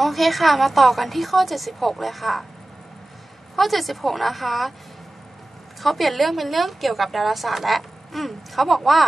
โอเคค่ะ มาต่อกันที่ข้อ 76 เลยค่ะ ข้อ 76 นะคะเขาเปลี่ยนเรื่องเป็นเรื่องเกี่ยวกับดาราศาสตร์และ อืมเขาบอกว่า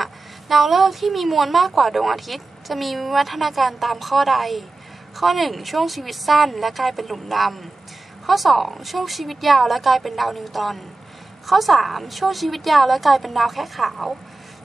ดาวฤกษ์ที่มีมวลมากกว่าดวงอาทิตย์ จะมีวิวัฒนาการตามข้อใด ข้อ 1 ช่วงชีวิตสั้นและกลายเป็นหลุมดำข้อ 2 ช่วงชีวิตยาวและกลายเป็นดาวนิวตรอนข้อ 3 ช่วงชีวิตยาวและกลายเป็นดาวแค่ขาว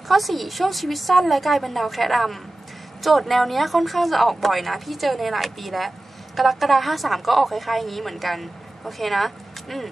ข้อ 4 ช่วงชีวิตสั้นและกลายเป็นดาวแค่ดำโจทย์แนวเนี้ยค่อนข้างจะออกบ่อยนะ พี่เจอในหลายปีแล้ว กรกฎาห้าสามก็ออกคล้ายๆอย่างนี้เหมือนกัน โอเคนะ อืม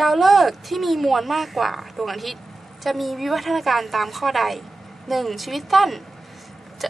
ดาวฤกษ์ที่มีมวลมากกว่าดวงอาทิตย์จะมีวิวัฒนาการตามข้อใด 1. ชีวิตสั้น จะ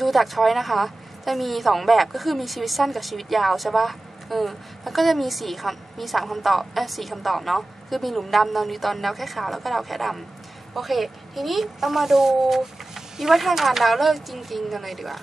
ดูจากช้อยนะคะ จะมี 2 แบบก็คือมีชีวิตสั้นกับชีวิตยาวใช่ปะเออแล้วก็จะมีสี่คำมีสามคำตอบเออสี่คำตอบเนาะคือมีหลุมดำดาวนิวตรอนดาวแค่ขาวแล้วก็ดาวแค่ดำโอเค ทีนี้เรามาดูวิวัฒนาการดาวฤกษ์จริง ๆ กันเลยดีกว่า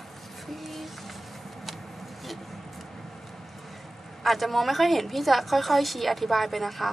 อาจจะมองไม่ค่อยเห็นพี่จะค่อยๆ ชี้อธิบายไปนะคะ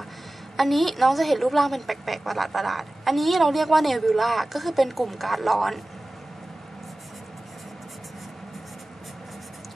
อันนี้น้องจะเห็นรูปร่างเป็นแปลกๆประหลาดๆอันนี้เราเรียกว่าเนบิวลาก็คือเป็นกลุ่มก๊าซร้อน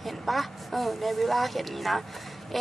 เห็นปะเออเนบิวลาเขียนนี้นะ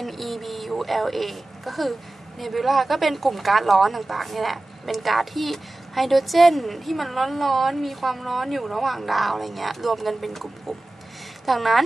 N E B U L A ก็คือเนบิวลาก็เป็นกลุ่มก๊าซร้อนต่างๆนี่แหละ เป็นก๊าซที่ไฮโดรเจนที่มันร้อนๆ มีความร้อนอยู่ระหว่างดาวอะไรเงี้ย รวมกันเป็นกลุ่มๆ จากนั้น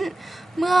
เมื่อ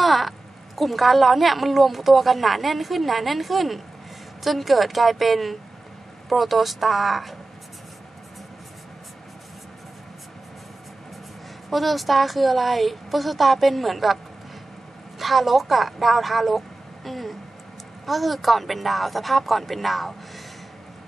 กลุ่มกาซร้อนเนี่ยมันรวมตัวกันหนาแน่นขึ้นหนาแน่นขึ้น จนเกิดกลายเป็นโปรโตสตาร์โปรโตสตาร์คืออะไรโปรโตสตาร์เป็นเหมือนแบบทารกอะดาวทารก อืมก็คือก่อนเป็นดาว สภาพก่อนเป็นดาว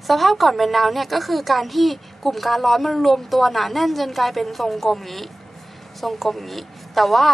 สภาพก่อนเป็นดาวเนี่ยก็คือการที่กลุ่มกาซร้อนมันรวมตัวหนาแน่นจนกลายเป็นทรงกลมนี้ ทรงกลมนี้ แต่ว่า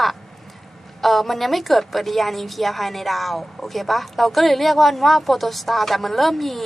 เออมันยังไม่เกิดปฏิกิริยานิวเคลียร์ภายในดาว โอเคปะเราก็เลยเรียกว่าว่าโปรโตสตาร์แต่มันเริ่มมี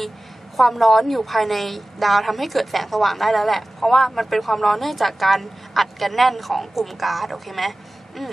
ความร้อนอยู่ภายในดาวทำให้เกิดแสงสว่างได้แล้วแหละ เพราะว่ามันเป็นความร้อนเนื่องจากการอัดกันแน่นของกลุ่มก๊าซโอเคไหมอืม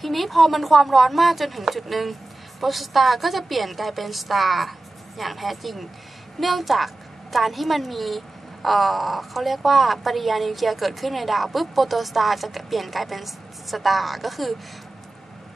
ทีนี้พอมันความร้อนมากจนถึงจุดหนึ่งโปรโตสตาร์ก็จะเปลี่ยนกลายเป็นสตาร์อย่างแท้จริง เนื่องจากการที่มันมีเเขาเรียกว่าปฏิกิริยานิวเคลียร์เกิดขึ้นในดาวปุ๊บโปรโตสตาร์จะเปลี่ยนกลายเป็นสตาร์ก็คือ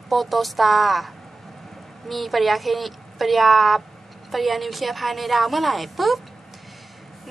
โปรโตสตาร์มีปฏิกิริยาเคมีปฏิกิริยาปฏิกิริยานิวเคลียร์ภายในดาวเมื่อไหร่ปุ๊บ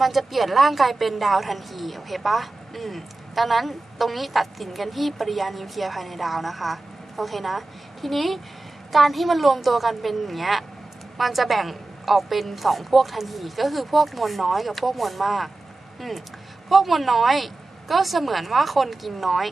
มันจะเปลี่ยนร่างกายเป็นดาวทันทีโอเคปะอืมดังนั้นตรงนี้ตัดสินกันที่ปฏิกิริยานิวเคลียร์ภายในดาวนะคะโอเคนะ ทีนี้การที่มันรวมตัวกันเป็นอย่างเงี้ยมันจะแบ่งออกเป็นสองพวกทันทีก็คือพวกมวลน้อยกับพวกมวลมาก อืมพวกมวลน้อย ก็เสมือนว่าคนกินน้อย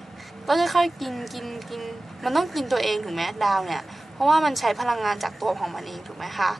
ก็จะค่อยกินกินกิน มันต้องกินตัวเองถูกไหมดาวเนี่ย เพราะว่ามันใช้พลังงานจากตัวของมันเองถูกไหมคะ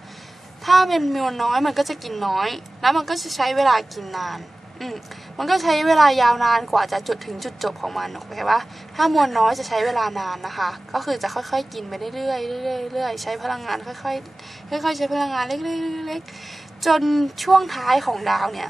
ถ้าเป็นมวลน้อยมันก็จะกินน้อย แล้วมันก็จะใช้เวลากินนาน อืมมันก็ใช้เวลายาวนานกว่าจะจุดถึงจุดจบของมันโอเคปะถ้ามวลน้อยจะใช้เวลานานนะคะ ก็คือจะค่อยๆกินไปเรื่อยๆเรื่อยๆเรื่อยๆใช้พลังงานค่อยๆค่อยๆใช้พลังงานเล็กๆๆจนช่วงท้ายของดาวเนี่ย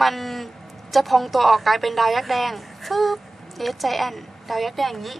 มัน จะพองตัวออกกลายเป็นดาวยักษ์แดงฟึบเอสใจแอนดาวยักษ์แดงอย่างนี้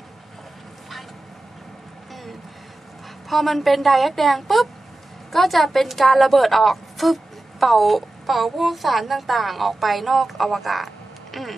อมพอมันเป็นดาวยักษ์แดงปุ๊บก็จะเป็นการระเบิดออกฟึบเป่าเป่าพวกสารต่างๆ ออกไปนอกอวกาศ อืม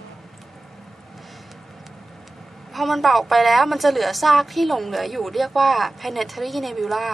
พอมันเป่าออกไปแล้วมันจะเหลือซากที่หลงเหลืออยู่เรียกว่า planetary nebula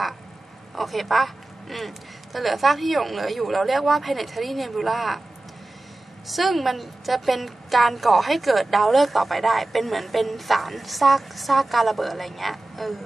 โอเคปะอืมจะเหลือซากที่หลงเหลืออยู่เราเรียกว่า planetary nebula ซึ่งมันจะเป็นการก่อให้เกิดดาวฤกษ์ต่อไปได้ เป็นเหมือนเป็นสารซากซากการระเบิดอะไรเงี้ยเออ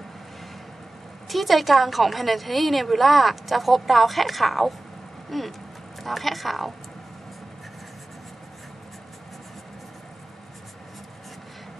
ที่ใจกลางของ planetary nebula จะพบดาวแค่ขาว อืมดาวแค่ขาว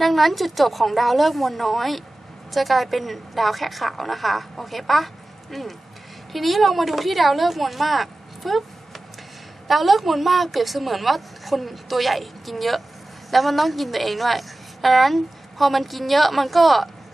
ดังนั้นจุดจบของดาวฤกษ์มวลน้อย จะกลายเป็นดาวแค่ขาวนะคะ โอเคปะอืมทีนี้เรามาดูที่ดาวฤกษ์มวลมากปึ๊บ ดาวฤกษ์มวลมากเปรียบเสมือนว่าคนตัวใหญ่กินเยอะ แล้วมันต้องกินตัวเองด้วยดังนั้นพอมันกินเยอะมันก็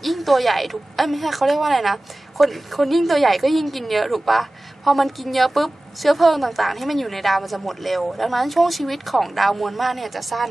ยิ่งตัวใหญ่ถูกเอ้ยไม่ใช่เขาเรียกว่าอะไรนะคนคนยิ่งตัวใหญ่ก็ยิ่งกินเยอะถูกปะพอมันกินเยอะปุ๊บเชื้อเพลิงต่างๆ ที่มันอยู่ในดาวมันจะหมดเร็ว ดังนั้นช่วงชีวิตของดาวมวลมากเนี่ยจะสั้น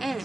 อืม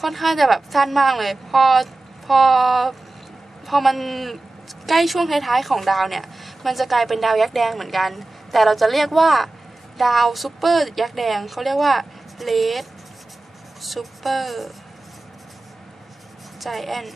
ค่อนข้างจะแบบสั้นมากเลย พอพอพอมันใกล้ช่วงท้ายๆของดาวเนี่ย มันจะกลายเป็นดาวยักษ์แดงเหมือนกัน แต่เราจะเรียกว่าดาวซูเปอร์ยักษ์แดงเขาเรียกว่าเลดซูเปอร์ไจแอน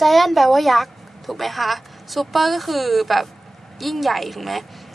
giant แปลว่ายักษ์ถูกไหมคะ super ก็คือแบบยิ่งใหญ่ถูกไหม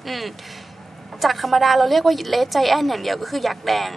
อืมจากธรรมดาเราเรียกว่า red giant อย่างเดียวก็คือยักษ์แดง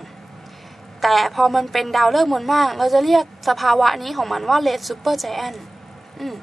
แต่พอมันเป็นดาวฤกษ์มวลมาก เราจะเรียกสภาวะนี้ของมันว่า red super giant อืม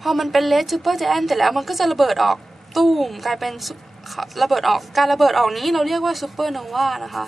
พอมันเป็น red super giant เสร็จแล้วมันก็จะระเบิดออก ตูมกลายเป็นระเบิดออกการระเบิดออกนี้เราเรียกว่า supernova นะคะ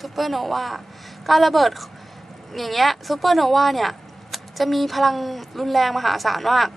supernova การระเบิดอย่างเงี้ย supernova เนี่ย จะมีพลังรุนแรงมหาศาลมาก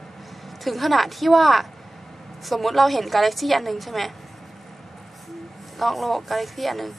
ถึงขนาดที่ว่าสมมุติเราเห็นกาแล็กซี่อันหนึ่งใช่ไหมนอกโลกกาแล็กซี่อันหนึ่ง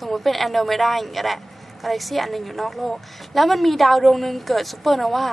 สมมติเป็นแอนโดเมดาอย่างเงี้ยแหละกาแล็กซี่อันหนึ่งอยู่นอกโลก แล้วมันมีดาวดวงหนึ่งเกิดซูเปอร์โนวา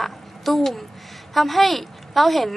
ตูม ทำให้เราเห็น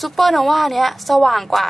ซูเปอร์โนวาเนี้ยสว่างกว่า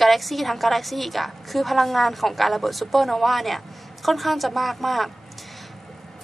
กาแล็กซี่ทั้งกาแล็กซี่อีกอะคือพลังงานของการระเบิดซูเปอร์โนวาเนี่ยค่อนข้างจะมากมาก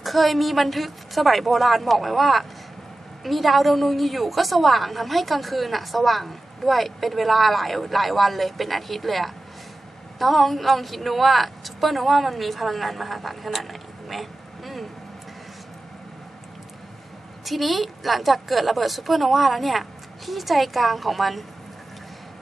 เคยมีบันทึกสมัยโบราณบอกไว้ว่า มีดาวดวงนึงอยู่ก็สว่างทำให้กลางคืนอะสว่างด้วยเป็นเวลาหลายหลายวันเลยเป็นอาทิตย์เลยอะน้องลองลองคิดดูว่าซูเปอร์โนวามันมีพลังงานมหาศาลขนาดไหนถูกไหม ทีนี้หลังจากเกิดระเบิดซูเปอร์โนวาแล้วเนี่ย ที่ใจกลางของมัน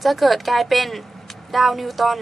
จะเกิดกลายเป็นดาวนิวตัน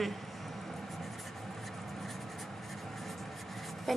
เป็น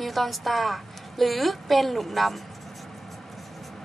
นิวตันสตาร์หรือเป็นหลุมด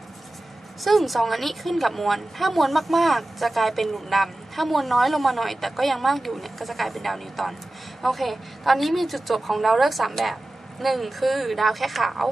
ำซึ่งสองอันนี้ขึ้นกับมวล ถ้ามวลมากๆ จะกลายเป็นหลุมดำถ้ามวลน้อยลงมาหน่อย แต่ก็ยังมากอยู่เนี่ยก็จะกลายเป็นดาวนิวตันโอเค ตอนนี้มีจุดจบของดาวฤกษ์สามแบบหนึ่งคือดาวแค่ขาว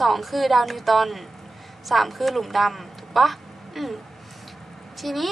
สองคือดาวนิวตัน สามคือหลุมดำถูกปะอืมทีนี้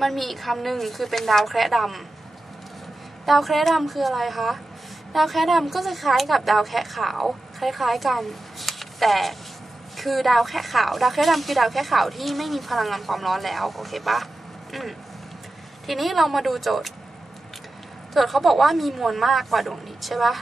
มันมีอีกคำหนึ่งคือเป็นดาวแคระดำดาวแคระดำคืออะไรคะดาวแคระดำก็จะคล้ายกับดาวแคะขาว คล้ายๆกัน แต่คือดาวแคะขาว ดาวแคระดำคือดาวแคะขาวที่ไม่มีพลังงานความร้อนแล้วโอเคปะอืมทีนี้เรามาดูโจทย์ โจทย์เขาบอกว่ามีมวลมากกว่าดวงอาทิตย์ใช่ปะ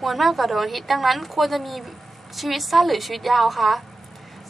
มวลมากกว่าดวงอาทิตย์ดังนั้นควรจะมีชีวิตสั้นหรือชีวิตยาวคะ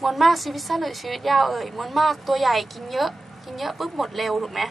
มวลมากชีวิตสั้นหรือชีวิตยาวเอ่ยมวลมากตัวใหญ่กินเยอะกินเยอะปุ๊บหมดเร็วถูกไหม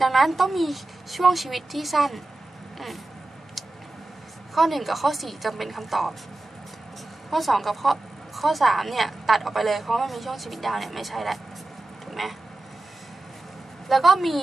ดังนั้นต้องมีช่วงชีวิตที่สั้นข้อหนึ่งกับข้อสี่จำเป็นคำตอบ ข้อสองกับข้อข้อสามเนี่ยตัดออกไปเลยเพราะมันมีช่วงชีวิตยาวเนี่ยไม่ใช่แล้วถูกไหมแล้วก็มี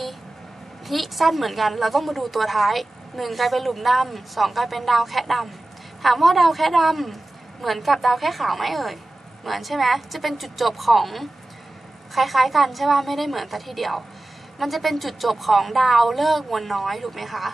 ที่สั้นเหมือนกัน เราต้องมาดูตัวท้ายหนึ่งกลายเป็นหลุมดำสองกลายเป็นดาวแคะดำถามว่าดาวแคะดำเหมือนกับดาวแคะขาวไหมเอ่ย เหมือนใช่ไหมจะเป็นจุดจบของคล้าย ๆ กันใช่ป่ะไม่ได้เหมือนแต่ทีเดียว มันจะเป็นจุดจบของดาวเลิกมวลน้อยถูกไหมคะ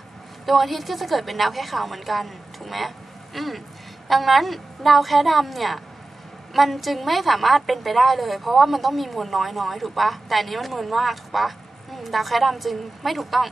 ดวงอาทิตย์ก็จะเกิดเป็นดาวแค่ขาวเหมือนกันถูกไหมอืมดังนั้นดาวแค่ดำเนี่ยมันจึงไม่สามารถเป็นไปได้เลย เพราะว่ามันต้องมีมวลน้อยน้อยถูกปะแต่อันนี้มันมวลมากถูกปะดาวแค่ดำจึงไม่ถูกต้อง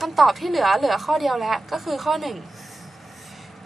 คำตอบที่เหลือเหลือข้อเดียวแล้วก็คือข้อหนึ่ง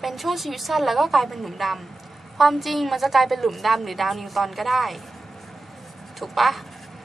เป็นช่วงชีวิตสั้นแล้วก็กลายเป็นหนุ่มดำ ความจริงมันจะกลายเป็นหลุมดำหรือดาวนิวตันก็ได้ ถูกปะ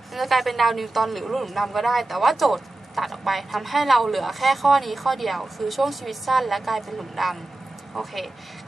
มันจะกลายเป็นดาวนิวตันหรือหลุมดำก็ได้ แต่ว่าโจทย์ตัดออกไปทำให้เราเหลือแค่ข้อนี้ข้อเดียว คือช่วงชีวิตสั้นและกลายเป็นหลุมดำโอเค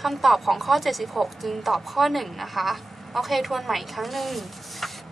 คำตอบของข้อ 76 จึงตอบข้อ 1 นะคะ โอเค ทวนใหม่อีกครั้งหนึ่ง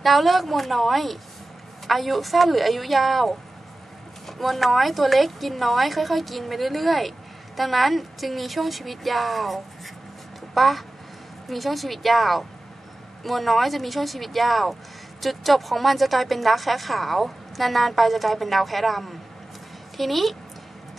ดาวเลิกมวลน้อย อายุสั้นหรืออายุยาว มวลน้อยตัวเล็กกินน้อย ค่อย ๆ กินไปเรื่อย ๆ ดังนั้นจึงมีช่วงชีวิตยาว ถูกปะ มีช่วงชีวิตยาว มวลน้อยจะมีช่วงชีวิตยาว จุดจบของมันจะกลายเป็นดาวแค่ขาว นานๆไปจะกลายเป็นดาวแค่ดำทีนี้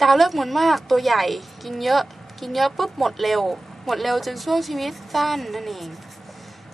ดาวเลิกมวลมากตัวใหญ่ กินเยอะ กินเยอะปุ๊บหมดเร็ว หมดเร็วจึงช่วงชีวิตสั้นนั่นเอง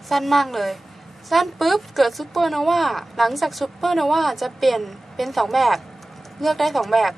สั้นมากเลย สั้นปุ๊บเกิดซูเปอร์โนวาหลังจากซูเปอร์โนวาจะเปลี่ยนเป็นสองแบบ เลือกได้สองแบบ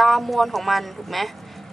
ตามมวลของมันถูกไหม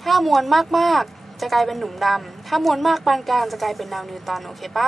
ถ้ามวลมากๆ จะกลายเป็นหนุ่มดำถ้ามวลมากปานกลางจะกลายเป็นดาวนิวตันโอเคปะ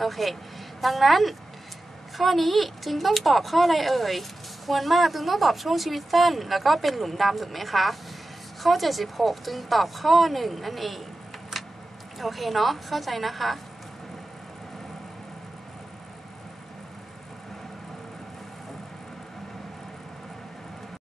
โอเค ดังนั้นข้อนี้จึงต้องตอบข้ออะไรเอ่ยมวลมากจึงต้องตอบช่วงชีวิตสั้น แล้วก็เป็นหลุมดำถูกไหมคะ ข้อ 76 จึงตอบข้อ 1 นั่นเอง โอเคเนาะเข้าใจนะคะ